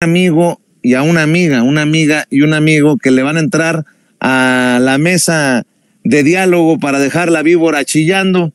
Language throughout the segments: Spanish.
amigo y a una amiga, una amiga y un amigo que le van a entrar a la mesa de diálogo para dejar la víbora chillando.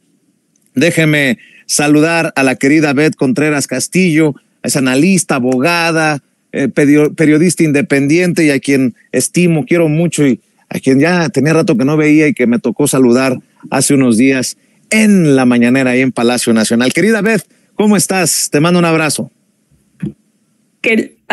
Déjeme saludar a la querida Beth Contreras Castillo, es analista, abogada, eh, periodista independiente y a quien estimo, quiero mucho y a quien ya tenía rato que no veía y que me tocó saludar hace unos días en la mañanera ahí en Palacio Nacional. Querida Beth, ¿cómo estás? Te mando un abrazo.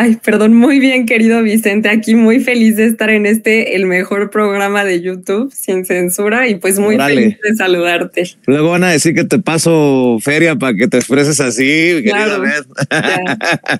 Ay, perdón, muy bien, querido Vicente. Aquí muy feliz de estar en este, el mejor programa de YouTube sin censura y pues muy feliz de saludarte. Luego van a decir que te paso feria para que te expreses así, claro,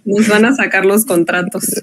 Nos van a sacar los contratos.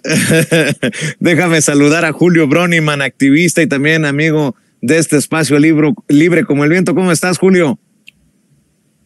Déjame saludar a Julio Broniman, activista y también amigo de este espacio libro, libre como el viento. ¿Cómo estás, Julio?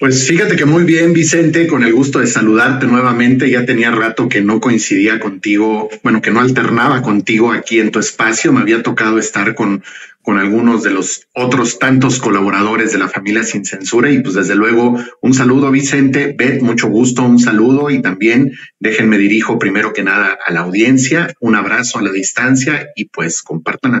Pues fíjate que muy bien, Vicente, con el gusto de saludarte nuevamente. Ya tenía rato que no coincidía contigo, bueno, que no alternaba contigo aquí en tu espacio. Me había tocado estar con, con algunos de los otros tantos colaboradores de la familia Sin Censura. Y pues desde luego un saludo, Vicente. Beth, mucho gusto, un saludo. Y también déjenme dirijo primero que nada a la audiencia, un abrazo a la distancia y pues compartan la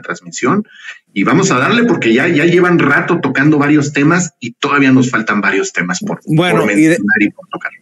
transmisión. Y vamos a darle porque ya, ya llevan rato tocando varios temas y todavía nos faltan varios temas por, bueno, mencionar y por tocar.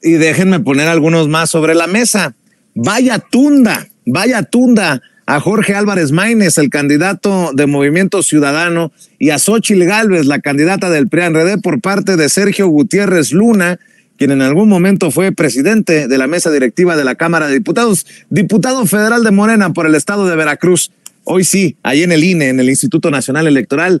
Y déjenme poner algunos más sobre la mesa. Vaya tunda, vaya tunda a Jorge Álvarez Maínez, el candidato de Movimiento Ciudadano, y a Xochil Gálvez, la candidata del PRIANRD, por parte de Sergio Gutiérrez Luna, quien en algún momento fue presidente de la mesa directiva de la Cámara de Diputados, diputado federal de Morena por el estado de Veracruz. Hoy sí, ahí en el INE, en el Instituto Nacional Electoral,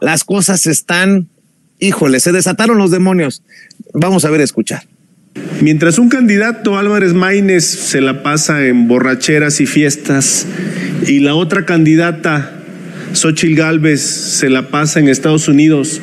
las cosas están, híjole, se desataron los demonios. Vamos a ver, escuchar. Mientras un candidato, Álvarez Maínez, se la pasa en borracheras y fiestas, y la otra candidata, Xochil Gálvez, se la pasa en Estados Unidos,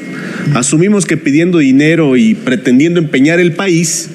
asumimos que pidiendo dinero y pretendiendo empeñar el país,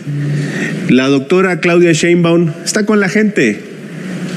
la doctora Claudia Sheinbaum está con la gente,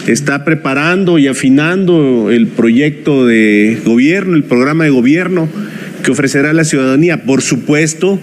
está preparando y afinando el proyecto de gobierno, el programa de gobierno que ofrecerá a la ciudadanía. Por supuesto,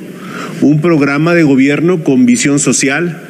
un programa de gobierno con visión social,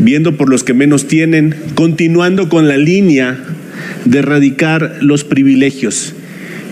viendo por los que menos tienen, continuando con la línea de erradicar los privilegios.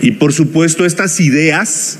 Y por supuesto estas ideas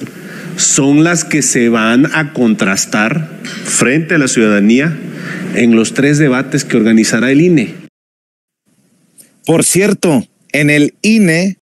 son las que se van a contrastar frente a la ciudadanía en los tres debates que organizará el INE. Por cierto, en el INE